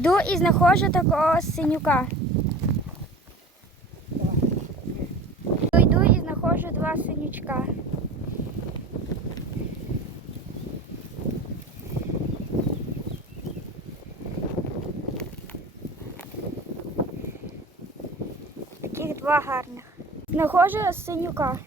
Йду і знаходжу такого синюка. Йду і знаходжу два синючка. Таких два гарних. Знаходжу синюка.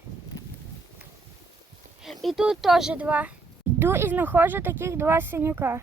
І тут теж два. Йду і знаходжу таких два синюка.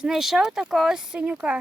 Знайшов такого синюка.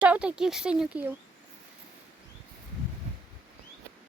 Знайшов таких синюків.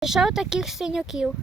Знайшов таких синюків.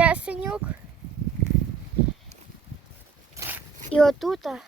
Ще синюк. І отута.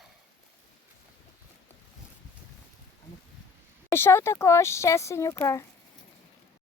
Знайшов такого ще синюка.